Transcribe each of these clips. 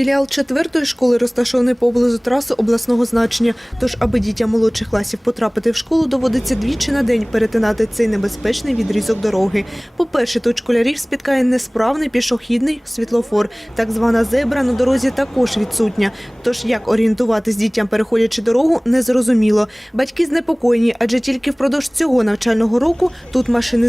Філіал четвертої школи розташований поблизу траси обласного значення. Тож, аби дітям молодших класів потрапити в школу, доводиться двічі на день перетинати цей небезпечний відрізок дороги. По-перше, тут школярів спіткає несправний пішохідний світлофор. Так звана зебра на дорозі також відсутня. Тож як орієнтуватись дітям, переходячи дорогу, незрозуміло. Батьки знепокоєні, адже тільки впродовж цього навчального року тут машини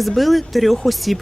збили трьох осіб.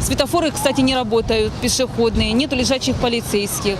Светофоры, кстати, не работают, пешеходные, нету лежачих полицейских.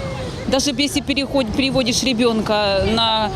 Даже если переводишь ребенка на,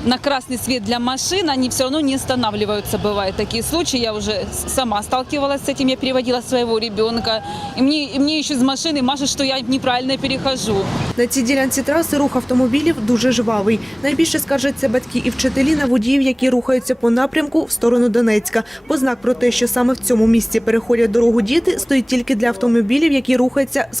на красный свет для машин, они все равно не останавливаются. Бывают такие случаи. Я уже с- сама сталкивалась с этим. Я переводила своего ребенка. И мне, и мне еще из машины машут, что я неправильно перехожу. На цій ділянці траси рух автомобілів дуже жвавий. Найбільше скаржаться батьки і вчителі на водіїв, які рухаються по напрямку в сторону Донецька. Познак про те, що саме в цьому місці переходять дорогу діти, стоїть тільки для автомобілів, які рухаються з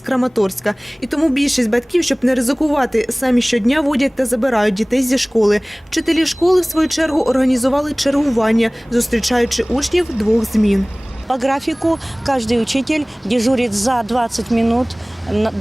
Краматорська. І тому більшість батьків, щоб не ризикувати, самі щодня водять та забирають дітей зі школи. Вчителі школи, в свою чергу, організували чергування, зустрічаючи учнів двох змін. По графику каждый учитель дежурит за 20 минут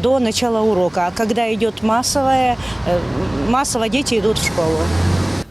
до начала урока. А когда идет массовое, э, массово дети идут в школу.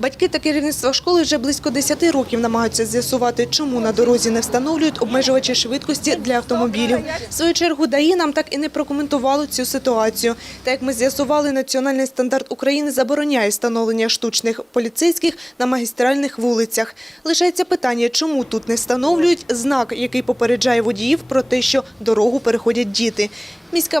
Батьки та керівництво школи вже близько 10 років намагаються з'ясувати, чому на дорозі не встановлюють обмежувачі швидкості для автомобілів. В свою чергу ДАІ нам так і не прокоментувало цю ситуацію. Та як ми з'ясували, національний стандарт України забороняє встановлення штучних поліцейських на магістральних вулицях. Лишається питання, чому тут не встановлюють знак, який попереджає водіїв про те, що дорогу переходять діти. Міська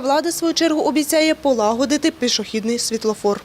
влада, в свою чергу, обіцяє полагодити пішохідний світлофор.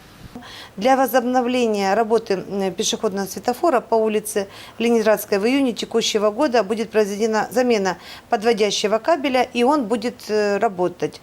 Для возобновления работы пешеходного светофора по улице Ленинградской в июне текущего года будет произведена замена подводящего кабеля, и он будет э, работать.